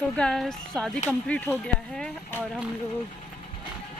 तो गैस शादी कंप्लीट हो गया है और हम लोग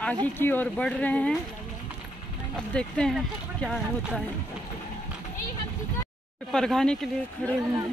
आगे की ओर बढ़ रहे हैं। अब देखते हैं क्या होता है। परघाने के लिए खड़े हुए हैं।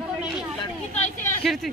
कीर्ति।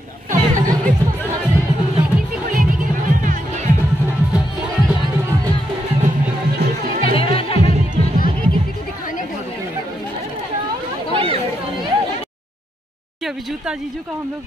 अभी जूता जीजू का हम लोग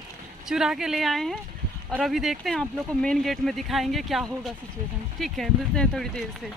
चुरा के ले आए हैं। और अभी देखते हैं आप लोग को मेन गेट में दिखाएँगे क्या होगा सिचुएशन ठीक है, मिलते हैं थोड़ी देर से।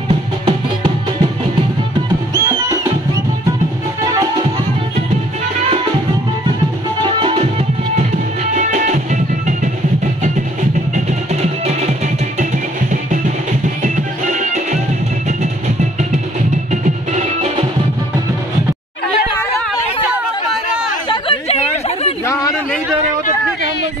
नहीं दे रहे हो तो ठीक है हम लोग ये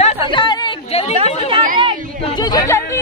पैसा जल्दी जल्दी।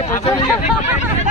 होना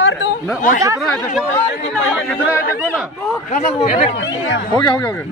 और दो कितना है देखो कितना है देखो ना ये देखो हो गया हो गया हो गया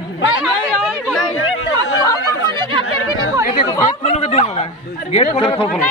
ये देखो गेट दूँगा मैं गेट खोलो खोल खोलो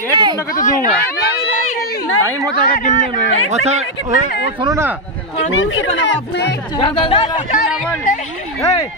गेट तो दूँगा टाइम हो जाएगा गिनने में अच्छा वो सुनो ना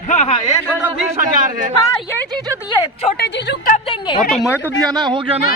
हाँ हाँ एक तो बीस हज़ार हाँ ये जीजू दिए छोटे जीजू कब देंगे तो मैं तो दिया ना हो गया ना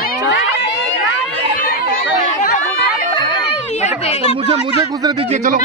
तो मुझे मुझे गुजरे दीजिए चलो।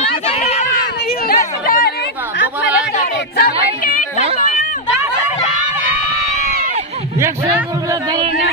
एक सौ एक रुपया देंगे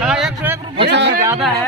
हाँ एक सौ एक रुपया। ज़्यादा है।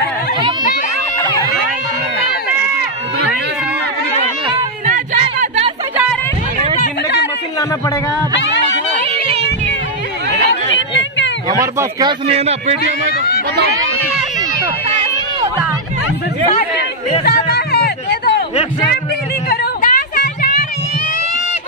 मशीन लाना पड़ेगा। हमारे पास कैश नहीं है ना पेटीएम है तो बताओ। ज़्यादा है दे दो सेम डीलिंग करो। दस हज़ार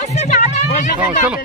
उससे ज़्यादा हाँ चलो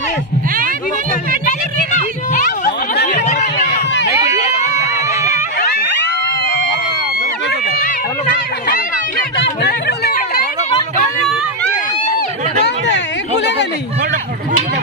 खुलेगा नहीं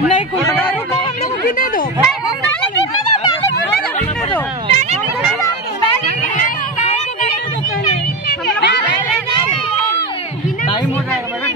नहीं खुलेगा रुको हम लोग गिने दो टाइम हो जाएगा बेटा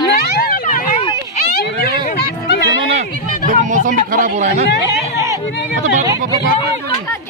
सुनो ना देखो मौसम भी खराब हो रहा है ना हाँ, तो बात बात बात बात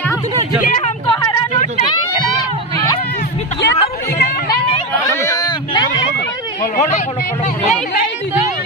ये हमको हरा नोट नहीं ये तुम ठीक है मैं नहीं खोलो खोलो खोलो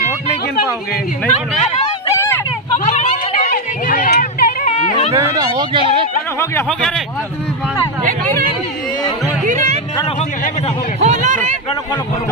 नोट नहीं गिन पाओगे नहीं हो गया रे चलो हो गया हो गया रे चलो हो गया ए बेटा हो गया खोलो रे चलो खोलो खोलो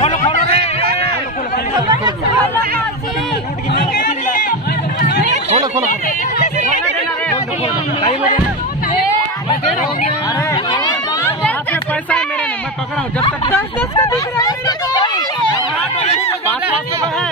खोलो खोलो रे हूँ जब तक दस दस का दिख रहा है। का है।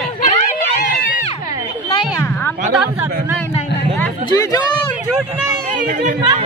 नहीं हमको दस हज़ार दो नहीं नहीं नहीं। जीजू झूठ नहीं हम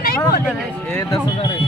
नहीं। हम नहीं ये दस हज़ार है।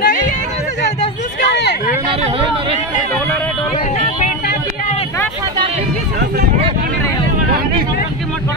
नहीं ये कैसे जाए दस दस का है। डॉलर है डॉलर बेटा दिया है दस हज़ार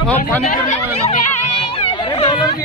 हाँ पानी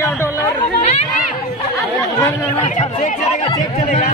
हो। डॉलर चेक चलेगा चेक चलेगा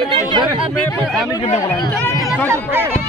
पानी गिरने वाला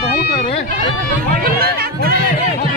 बहुत है रे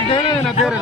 दे रहे ना दे रहे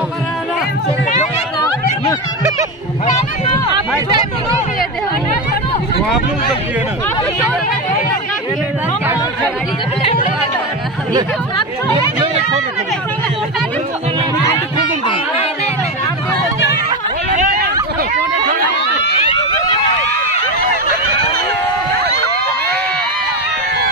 आप लोग गलती है ना